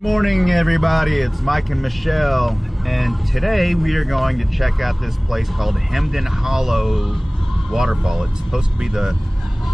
Morning everybody, it's Mike and Michelle and today we are going to check out this place called Hemmed-in Hollow Waterfall. It's supposed to be the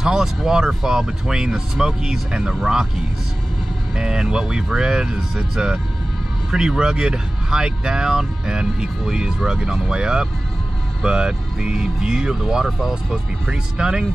tallest waterfall between the Smokies and the Rockies and what we've read is it's a pretty rugged hike down and equally as rugged on the way up but the view of the waterfall is supposed to be pretty stunning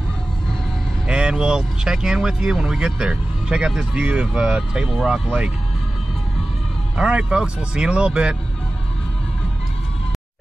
and we'll check in with you when we get there. Check out this view of uh, Table Rock Lake. All right, folks, we'll see you in a little bit.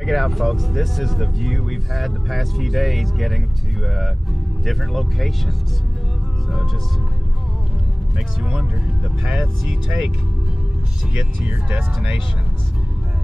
Check it out, folks. This is the view we've had the past few days getting to uh, different locations. So it just makes you wonder the paths you take to get to your destinations.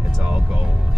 It's all gold.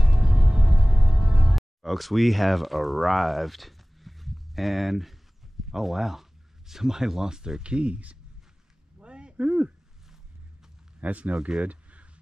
Folks, we have arrived and oh wow, somebody lost their keys. What? Whew. That's no good.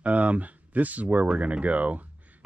Um, this is where we're gonna go.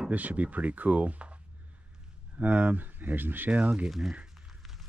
This should be pretty cool. Um, there's Michelle getting her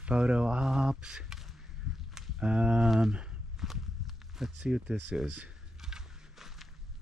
photo ops. Um, let's see what this is.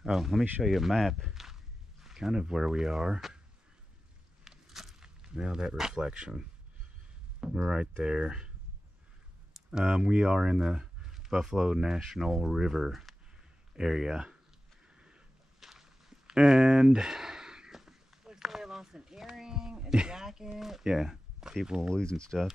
Oh, let me show you a map, kind of where we are. Now that reflection, right there. Um, we are in the Buffalo National River area. And Looks like I lost an earring, a jacket. yeah, people losing stuff.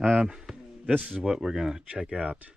Um, this is what we're gonna check out.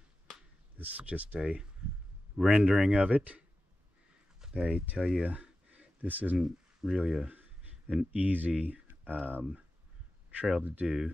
This is just a rendering of it. They tell you this isn't really a an easy um, trail to do,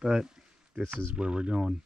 but this is where we're going.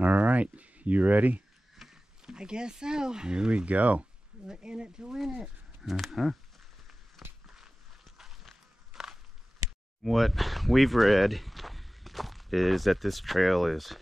All right, you ready? I guess so. Here we go. We're in it to win it. Uh-huh. What we've read is that this trail is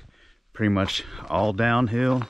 pretty much all downhill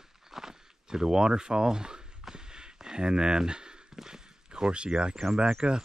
to the waterfall and then of course you gotta come back up.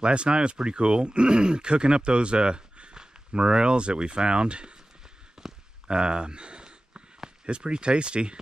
Last night was pretty cool cooking up those uh, morels that we found. Um, it's pretty tasty.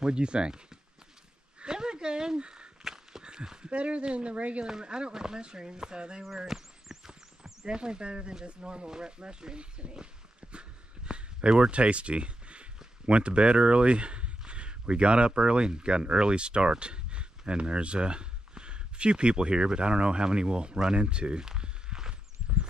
What'd you think? They were good. Better than the regular. I don't like mushrooms, so they were definitely better than just normal mushrooms to me. They were tasty. Went to bed early. We got up early and got an early start. And there's a few people here, but I don't know how many we'll run into.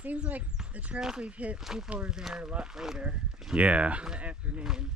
Seems like trails we've hit, people are there a lot later Yeah, in the afternoon.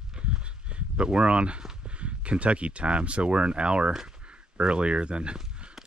but we're on Kentucky time, so we're an hour earlier than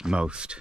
most.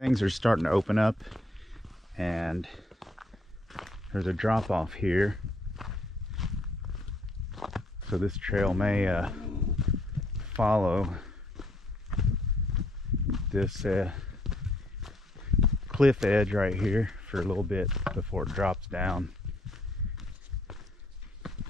Things are starting to open up, and there's a drop off here. So this trail may uh, follow this uh, cliff edge right here for a little bit before it drops down.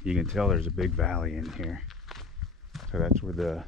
You can tell there's a big valley in here. So that's where the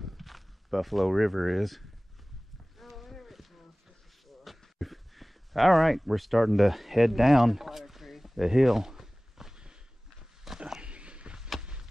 Buffalo River is. All right, we're starting to head down the hill.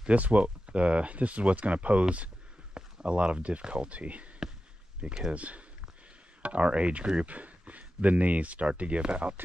This what uh, this is what's going to pose a lot of difficulty because our age group, the knees start to give out.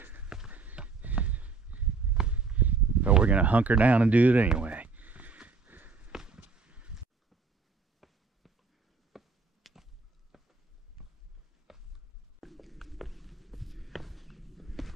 But we're going to hunker down and do it anyway.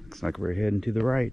Looks like we're heading to the right.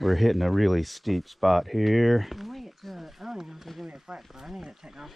We're hitting a really steep spot here, When we get to it, I don't even know if there's gonna be a flat spot. I need to take off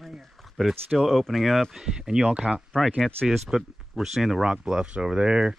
layer. but it's still opening up. And you all probably can't see this, but we're seeing the rock bluffs over there.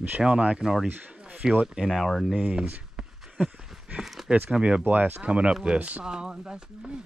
Michelle and I can already feel it in our knees. it's going to be a blast coming up this. Fall and bust my head.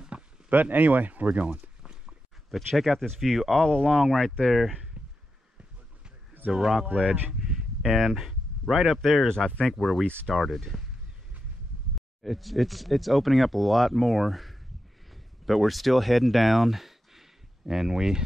But anyway, we're going. But check out this view all along right there. The Oh, rock wow. ledge. And right up there is I think where we started. It's it's it's opening up a lot more. But we're still heading down and we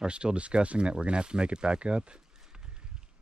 are still discussing that we're gonna have to make it back up.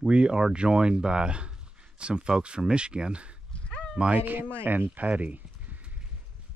We are joined by some folks from Michigan, Mike Patty and Mike. and Patty.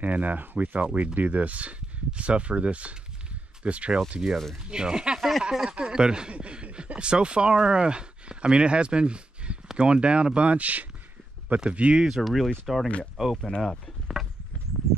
And uh, we thought we'd do this, suffer this this trail together. So, but so far, uh, I mean, it has been going down a bunch, but the views are really starting to open up.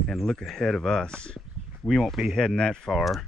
And look ahead of us. We won't be heading that far,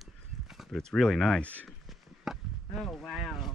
but it's really nice. Oh wow.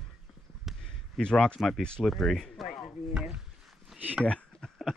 These rocks might be slippery. Quite the view. Yeah.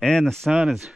and the sun is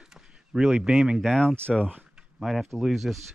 really beaming down, so might have to lose this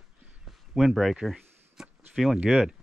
windbreaker. It's feeling good.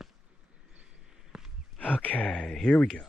Okay, here we go.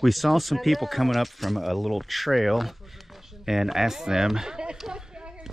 We saw some people coming up from a little trail and asked them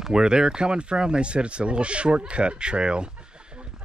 where they're coming from. They said it's a little shortcut trail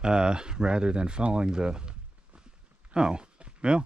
uh, rather than following the. Oh, well,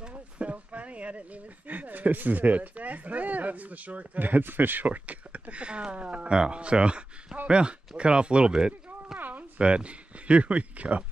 That was so funny. I didn't even see that. This is it. Let's the shortcut. that's the shortcut. Oh. Oh, so, well, cut off a little bit, but here we go.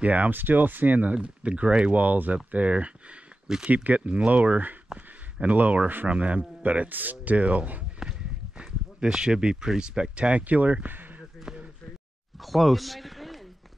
Yeah, I'm still seeing the, the gray walls up there. We keep getting lower and lower from them, but it's still, this should be pretty spectacular. Close.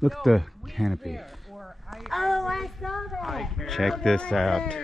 Look at the canopy. Oh, I saw that. Check this out.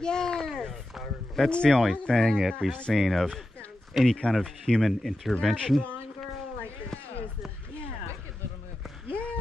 Yes. That's the only thing that we've seen of any kind of human intervention. Blonde girl, like the, she was the, yeah.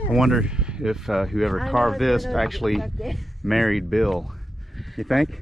I wonder if uh, whoever carved this actually married Bill. You think?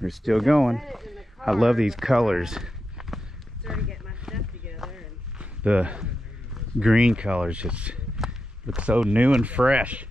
We're still going. that in the I love these colors. The green colors just look so new and fresh.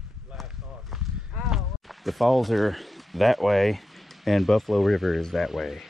oh, The falls are that way and Buffalo River is that way.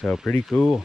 So pretty cool.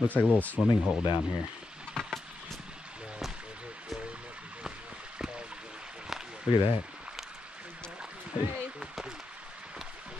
Looks like a little swimming hole down here. Look at that. Hey.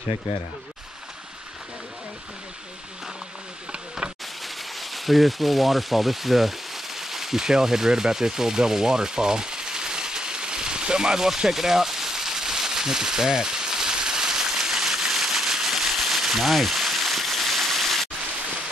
Check that out. Look at this little waterfall. This is a Michelle had read about this little double waterfall. So might as well check it out. Look at that. Nice.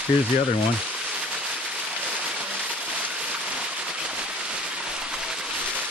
Here's the other one.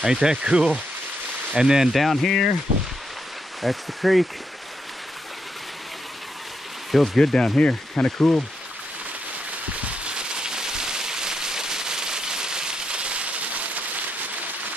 Ain't that cool? And then down here, that's the creek. Feels good down here. Kind of cool.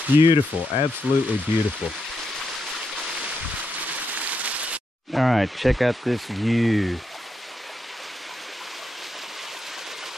Beautiful. Absolutely beautiful. All right, check out this view.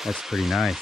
That's pretty nice.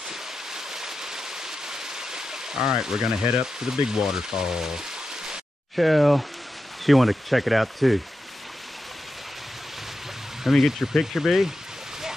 All right, we're gonna head up to the big waterfall. Shell, she wanted to check it out too. Let me get your picture, B. Yeah.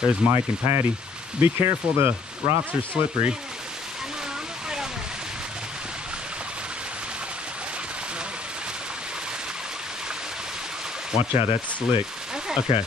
There's Mike and Patty. Be careful, the rocks are slippery. Watch out, that's slick. Okay.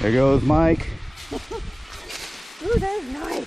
There goes Mike. Ooh, that is nice.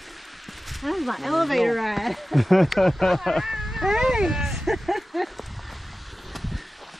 That was my elevator ride. Thanks.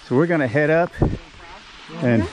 So we're gonna head up and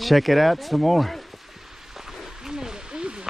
check it out some more. You made it easy.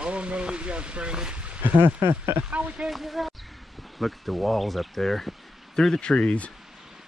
I'm gonna leave you guys stranded. How we gonna do that? Look at the walls up there through the trees,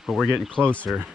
but we're getting closer.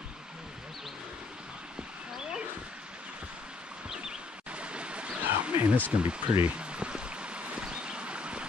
Oh man, this is gonna be pretty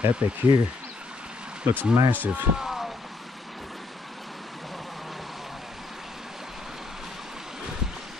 epic here. Looks massive.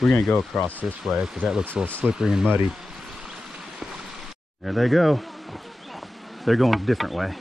We're gonna go across this way because that looks a little slippery and muddy. There they go. They're going a different way.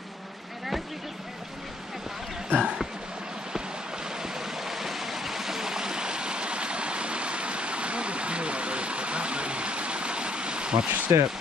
Watch your step.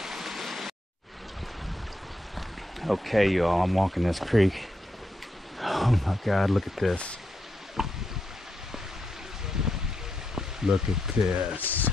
Okay, y'all, I'm walking this creek. Oh my God, look at this. Look at this.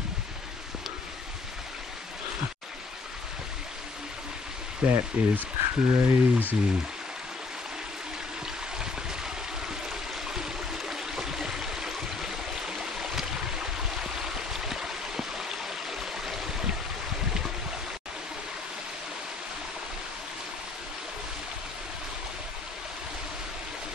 That is crazy.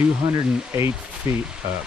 Two hundred and eight feet up.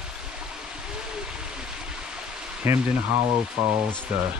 Hemmed-in Hollow Falls, the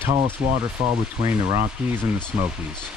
tallest waterfall between the Rockies and the Smokies.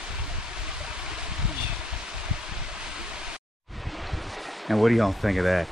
And what do y'all think of that?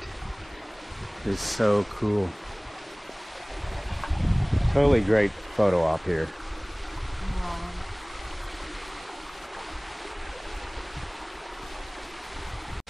It's so cool. Totally great photo op here.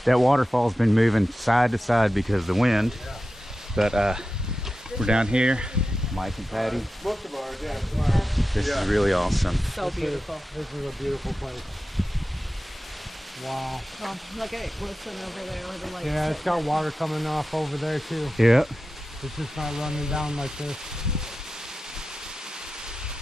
That waterfall's been moving side to side because of the wind. But uh, we're down here, Mike and Patty. Most of ours, yeah. This is really awesome. So beautiful. This is a beautiful place. Wow. Oh, look at it glistening over there with the lights. Yeah, it's got water coming off over there too. Yep. It's just not running down like this.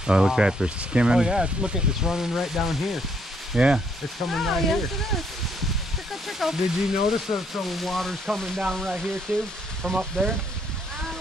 Oh, look at Wow. that. They're skimming. Oh yeah, look at it's running right down here. Yeah. It's coming Oh, down yes, here. it is. Trickle, trickle. Did you notice that the water's coming down right here too? From up there? Oh,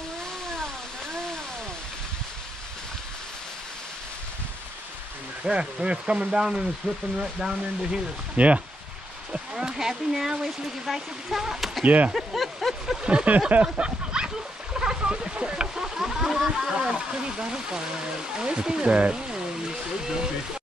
wow, Yeah, and it's coming down and it's dripping right down into here. Yeah. We're all happy now. Wait till we get back to the top. Yeah. Pretty butterfly. I wish Look they at would that. land.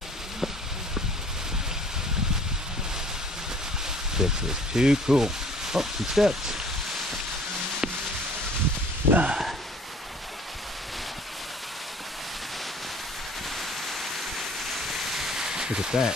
This is too cool. Oh, some steps. Ah. Look at that.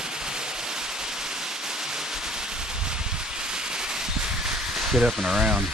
Get up and around.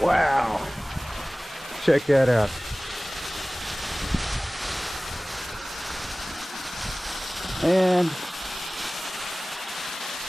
Wow. Check that out. And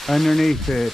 underneath it,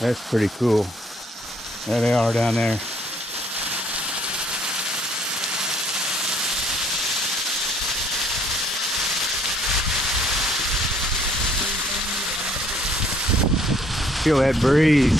that's pretty cool. There they are down there. Feel that breeze.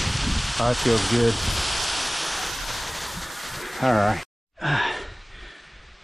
Oh, that feels good. All right.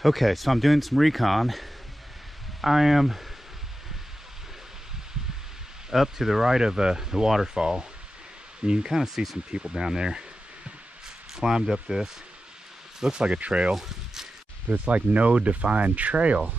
Okay, so I'm doing some recon. I am up to the right of uh, the waterfall. And you can kind of see some people down there. Climbed up this. Looks like a trail, but it's like no defined trail.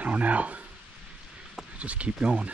I don't know. Just keep going.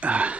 But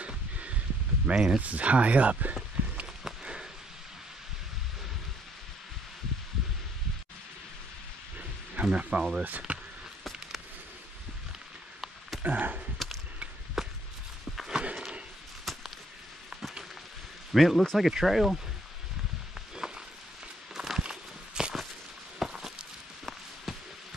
man, this is high up. I'm gonna follow this. Uh, I mean, it looks like a trail.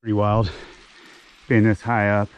Pretty wild being this high up.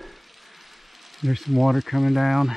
There's some water coming down.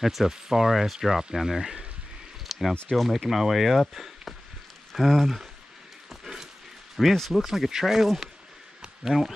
That's a far ass drop down there. And I'm still making my way up. Um, I mean, this looks like a trail. I don't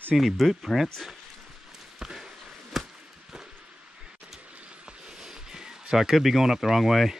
see any boot prints. So I could be going up the wrong way.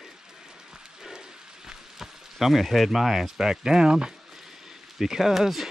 So I'm gonna head my ass back down because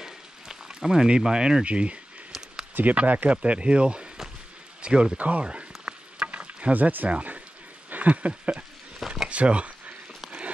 I'm gonna need my energy to get back up that hill to go to the car. How's that sound? so,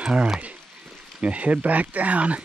all right, I'm gonna head back down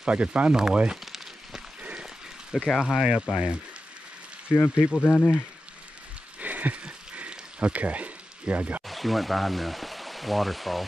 if I can find my way. Look how high up I am. See them people down there? okay, here I go. She went behind the waterfall.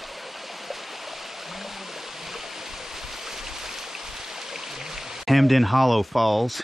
Hemmed-in Hollow Falls.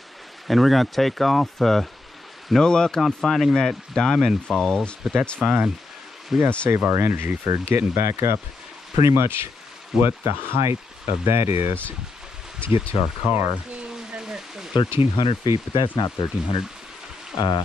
And we're gonna take off. Uh, no luck on finding that Diamond Falls, but that's fine. We gotta save our energy for getting back up. Pretty much what the height of that is to get to our car. 1,500 feet. 1300 feet, but that's not 1300. Uh,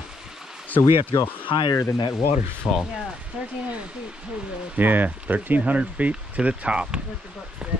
So we have to go higher than that waterfall. Yeah, 1,300 feet to the top. Yeah, 1,300 feet to the top. What the book said.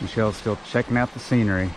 Michelle's still checking out the scenery.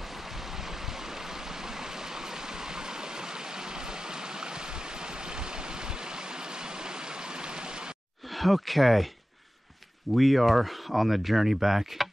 Okay, we are on the journey back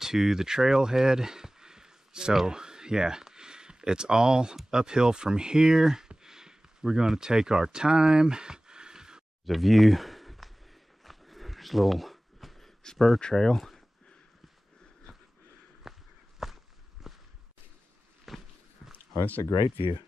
to the trailhead. So, yeah, it's all uphill from here. We're going to take our time. There's a view. There's a little spur trail. Oh, that's a great view.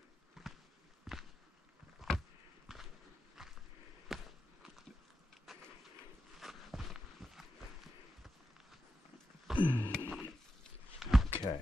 Okay.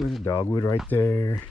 There's a dogwood right there.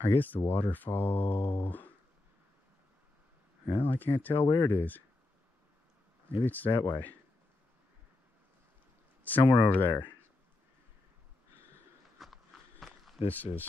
I guess the waterfall. Well, I can't tell where it is. Maybe it's that way. Somewhere over there. This is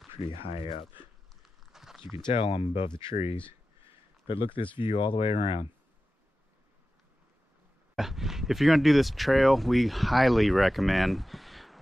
pretty high up. As you can tell, I'm above the trees. But look at this view all the way around. If you're going to do this trail, we highly recommend.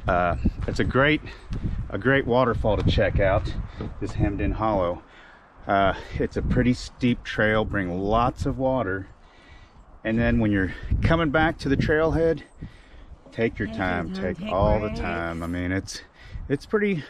Uh, it's a great, a great waterfall to check out. This Hemmed-in Hollow. Uh, it's a pretty steep trail, bring lots of water. And then when you're coming back to the trailhead, take your Take your time, time, take take all the time. I mean, it's it's pretty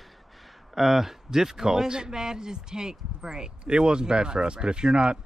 uh, It difficult. wasn't bad to just take breaks. It wasn't Take bad for us, but if you're not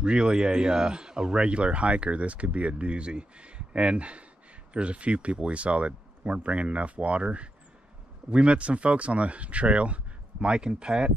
really a uh, a regular hiker, this could be a doozy. And there's a few people we saw that weren't bringing enough water. We met some folks on the trail, Mike and Pat,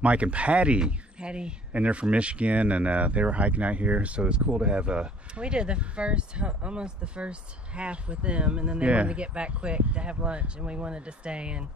Mike and Patty, Patty, and they're from Michigan, and uh, they were hiking out here. So it's cool to have a we did the first, almost the first half with them, and then they Yeah. wanted to get back quick to have lunch, and we wanted to stay and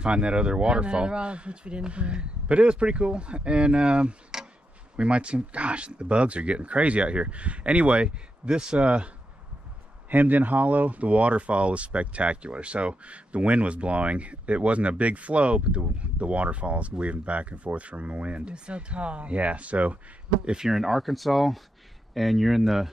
find that other waterfall. water- which we didn't find. but it was pretty cool and um, we might see gosh the bugs are getting crazy out here anyway this uh hemmed in hollow the waterfall was spectacular. So the wind was blowing. It wasn't a big flow but the, the waterfall was weaving back and forth from the It wind. Was so tall. yeah so if you're in arkansas and you're in the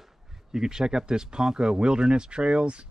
you can check out this ponca wilderness trails.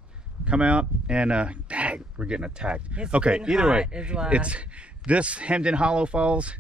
Come out and uh dang, we're getting attacked. It's okay either way it's this hemmed in hollow falls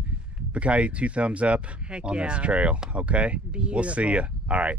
Bucayu, two thumbs up Heck on yeah. this trail okay? Beautiful. we'll see you all right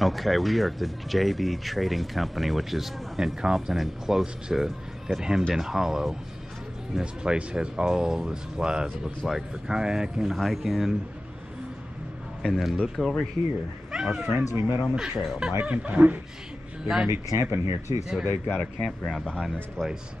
okay we are at the jb trading company which is in compton and close to that Hemden in hollow. And this place has all the supplies it looks like for kayaking hiking. And then look over here our friends we met on the trail mike and patty. They're gonna be camping here too so they've got a campground behind this place.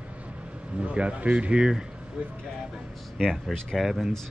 And we've got food here. With cabins. yeah, there's cabins.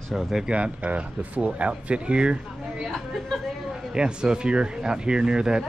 So they've got uh, the full outfit here. Yeah, so if you're out here near that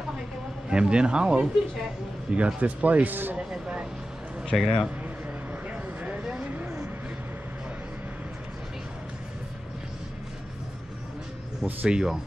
hemmed in hollow, you got this place. Check it out. We'll see you all.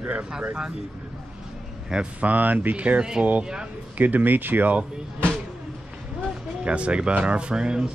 Have a great evening. Have fun. Be careful. Good to meet you all. Gotta say goodbye to our friends.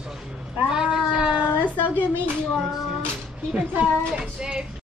Bye. It's so good meeting you all. Keep in touch.